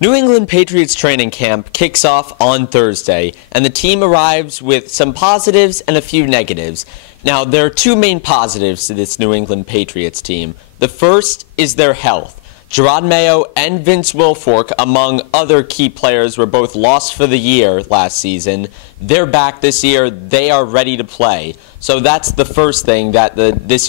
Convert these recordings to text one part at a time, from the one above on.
New England Patriots training camp kicks off on Thursday, and the team arrives with some positives and a few negatives. Now, there are two main positives to this New England Patriots team. The first is their health. Jerod Mayo and Vince Wilfork, among other key players, were both lost for the year last season. They're back this year. They are ready to play. So that's the first thing that the, this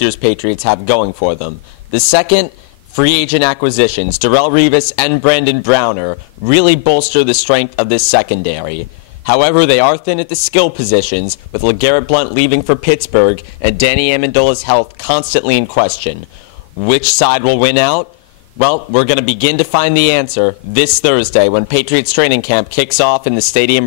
year's Patriots have going for them. The second Free agent acquisitions, Darrelle Revis and Brandon Browner, really bolster the strength of this secondary. However, they are thin at the skill positions, with LeGarrette Blount leaving for Pittsburgh and Danny Amendola's health constantly in question. Which side will win out? Well, we're going to begin to find the answer this Thursday when Patriots training camp kicks off in the stadium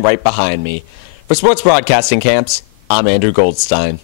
right behind me. For Sports Broadcasting Camps, I'm Andrew Goldstein.